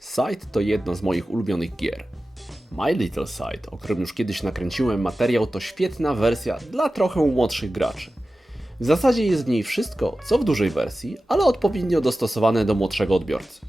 Side to jedno z moich ulubionych gier. My Little Side, o którym już kiedyś nakręciłem materiał, to świetna wersja dla trochę młodszych graczy. W zasadzie jest w niej wszystko, co w dużej wersji, ale odpowiednio dostosowane do młodszego odbiorcy.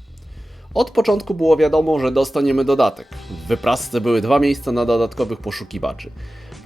Od początku było wiadomo, że dostaniemy dodatek. W wyprasce były dwa miejsca na dodatkowych poszukiwaczy.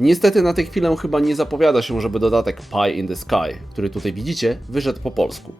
Niestety na tę chwilę chyba nie zapowiada się, żeby dodatek Pie in the Sky, który tutaj widzicie, wyszedł po polsku.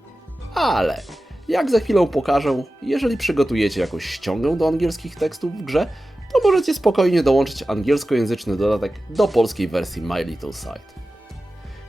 Ale, jak za chwilę pokażę, jeżeli przygotujecie jakąś ściągę do angielskich tekstów w grze, to możecie spokojnie dołączyć angielskojęzyczny dodatek do polskiej wersji My Little Side.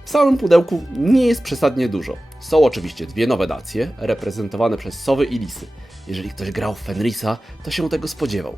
W samym pudełku nie jest przesadnie dużo. Są oczywiście dwie nowe nacje, reprezentowane przez sowy i lisy. Jeżeli ktoś grał w Fenrisa, to się tego spodziewał.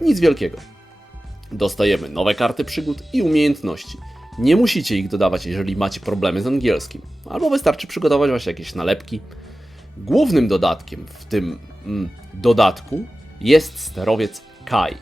Nic wielkiego. Dostajemy nowe karty przygód i umiejętności. Nie musicie ich dodawać, jeżeli macie problemy z angielskim, albo wystarczy przygotować właśnie jakieś nalepki. Głównym dodatkiem w tym mm, dodatku jest sterowiec Kai.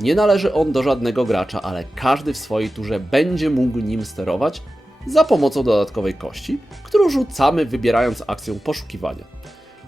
Nie należy on do żadnego gracza, ale każdy w swojej turze będzie mógł nim sterować za pomocą dodatkowej kości, którą rzucamy wybierając akcję poszukiwania.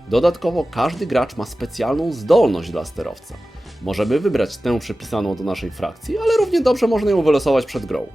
Dodatkowo każdy gracz ma specjalną zdolność dla sterowca. Możemy wybrać tę przypisaną do naszej frakcji, ale równie dobrze można ją wylosować przed grą.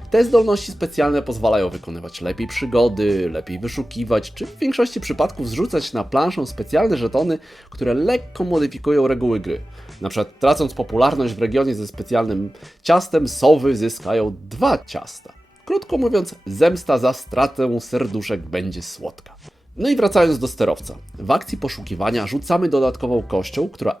Te zdolności specjalne pozwalają wykonywać lepiej przygody, lepiej wyszukiwać, czy w większości przypadków zrzucać na planszę specjalne żetony, które lekko modyfikują reguły gry. Na przykład tracąc popularność w regionie ze specjalnym ciastem, sowy zyskają dwa ciasta. Krótko mówiąc, zemsta za stratę serduszek będzie słodka. No i wracając do sterowca. W akcji poszukiwania rzucamy dodatkową kością, która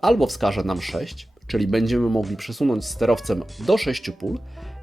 albo wskaże nam 6, czyli będziemy mogli przesunąć sterowcem do 6 pól,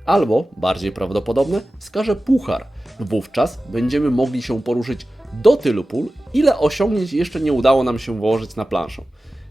albo, bardziej prawdopodobne, wskaże puchar. Wówczas będziemy mogli się poruszyć do tylu pól, ile osiągnięć jeszcze nie udało nam się wyłożyć na planszę.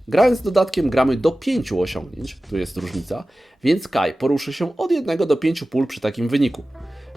Grając dodatkiem gramy do 5 osiągnięć, tu jest różnica, więc Kai poruszy się od 1 do 5 pól przy takim wyniku.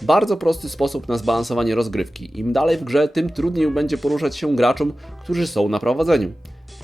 Bardzo prosty sposób na zbalansowanie rozgrywki. Im dalej w grze, tym trudniej będzie poruszać się graczom, którzy są na prowadzeniu.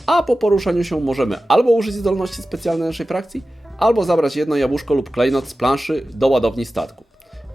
A po poruszaniu się możemy albo użyć zdolności specjalnej naszej frakcji, albo zabrać jedno jabłuszko lub klejnot z planszy do ładowni statku.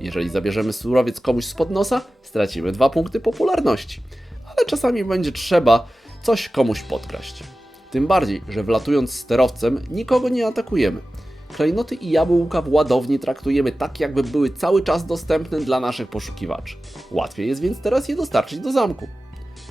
Jeżeli zabierzemy surowiec komuś spod nosa, stracimy dwa punkty popularności. Ale czasami będzie trzeba coś komuś podkraść. Tym bardziej, że wlatując sterowcem nikogo nie atakujemy. Klejnoty i jabłka w ładowni traktujemy tak, jakby były cały czas dostępne dla naszych poszukiwaczy. Łatwiej jest więc teraz je dostarczyć do zamku.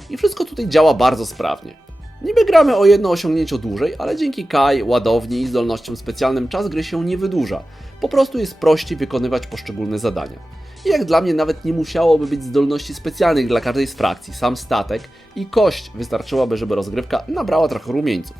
I wszystko tutaj działa bardzo sprawnie. Niby gramy o jedno osiągnięcie dłużej, ale dzięki Kai, ładowni i zdolnościom specjalnym czas gry się nie wydłuża. Po prostu jest prościej wykonywać poszczególne zadania. I jak dla mnie nawet nie musiałoby być zdolności specjalnych dla każdej z frakcji, sam statek i kość wystarczyłaby, żeby rozgrywka nabrała trochę rumieńców.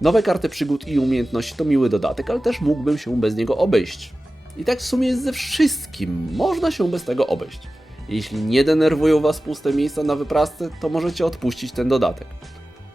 Nowe karty przygód i umiejętności to miły dodatek, ale też mógłbym się bez niego obejść. I tak w sumie jest ze wszystkim, można się bez tego obejść. Jeśli nie denerwują Was puste miejsca na wyprasce, to możecie odpuścić ten dodatek.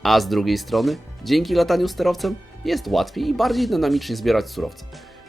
A z drugiej strony, dzięki lataniu sterowcem jest łatwiej i bardziej dynamicznie zbierać surowce.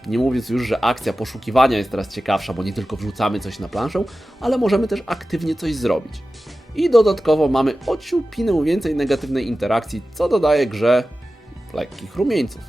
Nie mówiąc już, że akcja poszukiwania jest teraz ciekawsza, bo nie tylko wrzucamy coś na planszę, ale możemy też aktywnie coś zrobić. I dodatkowo mamy ociupinę więcej negatywnej interakcji, co dodaje grze lekkich rumieńców.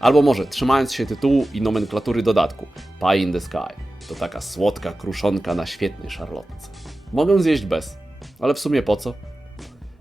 Albo może, trzymając się tytułu i nomenklatury dodatku, Pie in the Sky. To taka słodka kruszonka na świetnej szarlotce. Mogę zjeść bez, ale w sumie po co?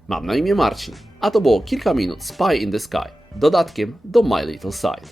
Mam na imię Marcin, a to było kilka minut Spy in the Sky, dodatkiem do My Little Side.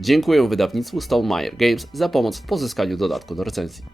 Dziękuję wydawnictwu Stonemeyer Games za pomoc w pozyskaniu dodatku do recenzji.